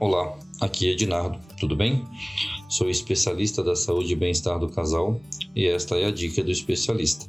Olá, aqui é Ednardo, tudo bem? Sou especialista da saúde e bem-estar do casal e esta é a dica do especialista.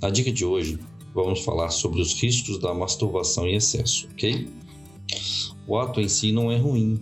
Na dica de hoje, vamos falar sobre os riscos da masturbação em excesso, ok? O ato em si não é ruim,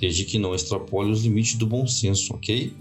desde que não extrapole os limites do bom senso, ok?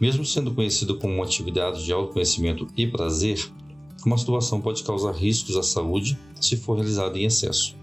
Mesmo sendo conhecido como uma atividade de autoconhecimento e prazer, a masturbação pode causar riscos à saúde se for realizada em excesso.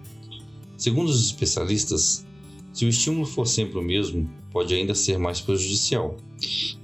Segundo os especialistas, se o estímulo for sempre o mesmo, pode ainda ser mais prejudicial,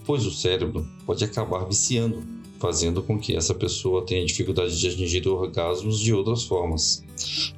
pois o cérebro pode acabar viciando, fazendo com que essa pessoa tenha dificuldade de atingir orgasmos de outras formas,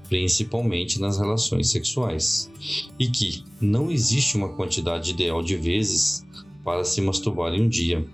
principalmente nas relações sexuais, e que não existe uma quantidade ideal de vezes para se masturbar em um dia.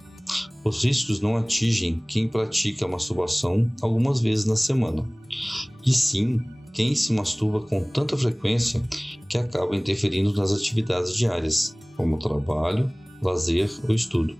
Os riscos não atingem quem pratica a masturbação algumas vezes na semana, e sim quem se masturba com tanta frequência que acaba interferindo nas atividades diárias, como trabalho, lazer ou estudo,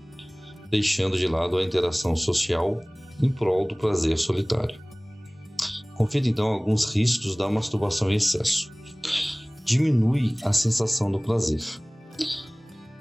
deixando de lado a interação social em prol do prazer solitário. Confira então alguns riscos da masturbação em excesso. Diminui a sensação do prazer.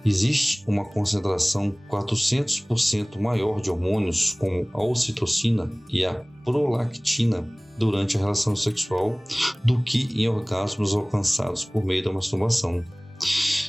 Existe uma concentração 400% maior de hormônios como a ocitocina e a prolactina durante a relação sexual do que em orgasmos alcançados por meio da masturbação.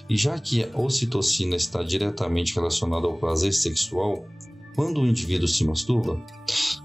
E já que a ocitocina está diretamente relacionada ao prazer sexual, quando o indivíduo se masturba,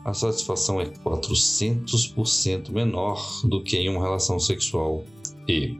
a satisfação é 400% menor do que em uma relação sexual. E,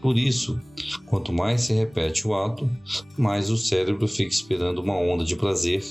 por isso, quanto mais se repete o ato, mais o cérebro fica esperando uma onda de prazer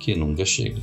que nunca chega.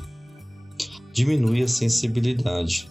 Diminui a sensibilidade,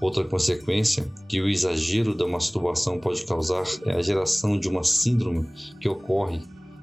Outra consequência que o exagero da masturbação pode causar é a geração de uma síndrome que ocorre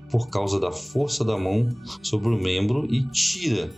por causa da força da mão sobre o membro e tira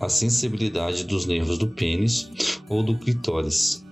a sensibilidade dos nervos do pênis ou do clitóris.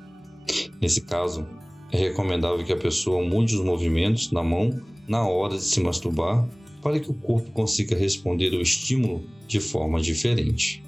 Nesse caso, é recomendável que a pessoa mude os movimentos na mão na hora de se masturbar para que o corpo consiga responder ao estímulo de forma diferente.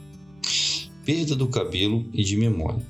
Perda do cabelo e de memória.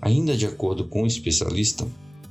Ainda de acordo com o especialista,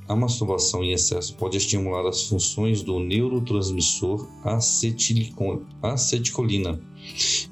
a masturbação em excesso pode estimular as funções do neurotransmissor aceticolina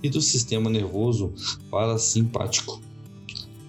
e do sistema nervoso parasimpático.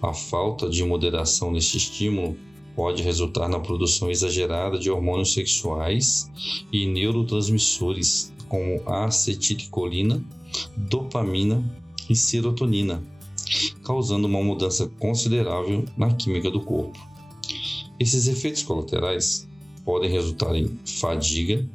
A falta de moderação neste estímulo pode resultar na produção exagerada de hormônios sexuais e neurotransmissores como acetilcolina, dopamina e serotonina causando uma mudança considerável na química do corpo. Esses efeitos colaterais podem resultar em fadiga,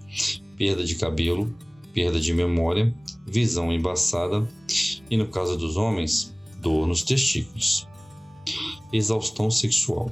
perda de cabelo, perda de memória, visão embaçada e, no caso dos homens, dor nos testículos. Exaustão sexual.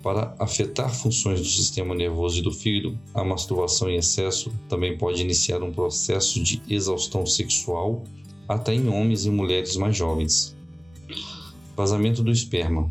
Para afetar funções do sistema nervoso e do fígado, a masturbação em excesso também pode iniciar um processo de exaustão sexual até em homens e mulheres mais jovens. Vazamento do esperma.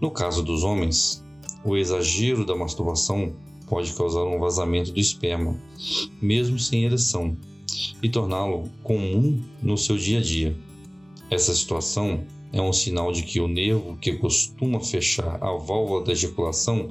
No caso dos homens, o exagero da masturbação pode causar um vazamento do esperma, mesmo sem ereção, e torná-lo comum no seu dia a dia. Essa situação é um sinal de que o nervo que costuma fechar a válvula da ejaculação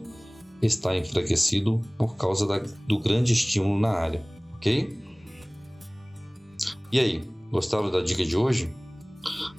está enfraquecido por causa da, do grande estímulo na área, ok? E aí, gostaram da dica de hoje?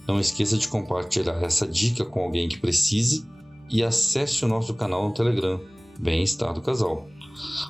Não esqueça de compartilhar essa dica com alguém que precise e acesse o nosso canal no Telegram, Bem-Estar do Casal.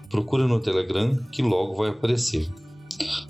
Procure no Telegram que logo vai aparecer.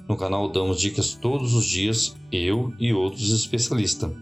No canal damos dicas todos os dias, eu e outros especialistas,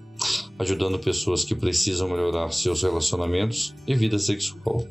ajudando pessoas que precisam melhorar seus relacionamentos e vida sexual.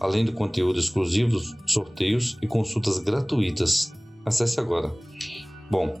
Além do conteúdo exclusivo, sorteios e consultas gratuitas. Acesse agora. Bom,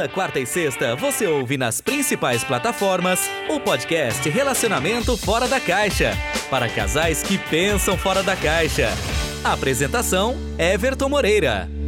Toda quarta e sexta você ouve nas principais plataformas o podcast Relacionamento Fora da Caixa para casais que pensam fora da caixa. Apresentação: Everton Moreira.